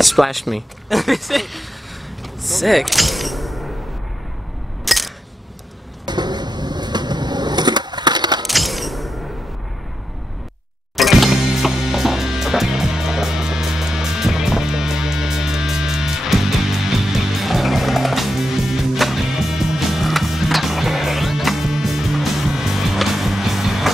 Splashed me. Sick.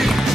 Thank you.